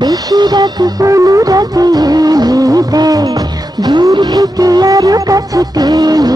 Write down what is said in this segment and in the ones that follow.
বেশি রাত অনুরাগে এনে দেয় দূর থেকে আরো কাছে টেনে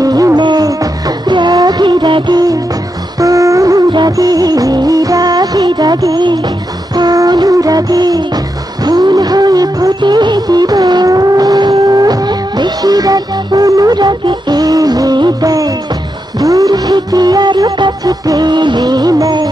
কাছে টেনে নেয়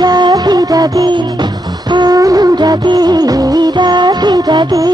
রাগে রাগে অনুরাগে রাগে রাগে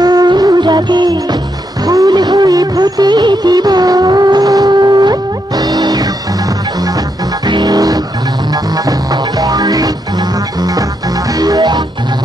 অনুরাগে ফুল হয়ে ফুটে দিব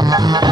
চঞ্চলতা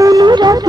অনুরাগ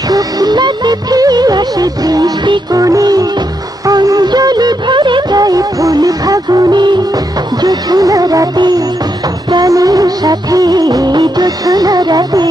শুক্লা তিথি আসে বৃষ্টি কোণে অঞ্জলি ভরে যায় ফুল রাতে প্রাণের সাথে, জোছনা রাতে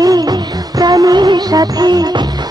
প্রাণের সাথে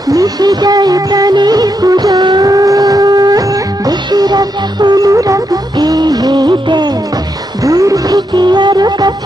মিশে যায় প্রাণের किया रागे कछ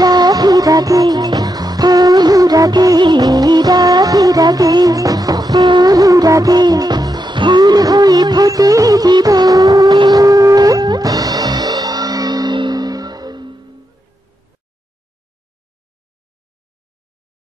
राही रगे।